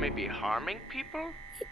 maybe harming people?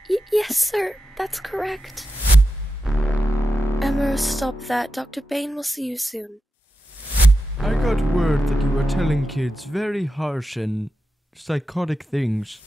Y- yes, sir. That's correct. Emma, stop that. Dr. Bain will see you soon. I got word that you were telling kids very harsh and psychotic things.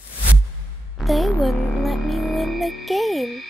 They wouldn't let me win the game.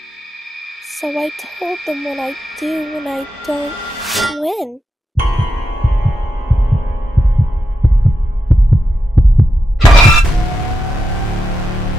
So I told them what I do when I don't win.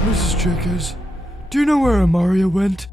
Mrs. Checkers, do you know where Amaria went?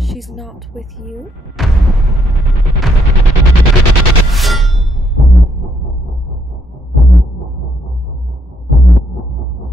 She's not with you?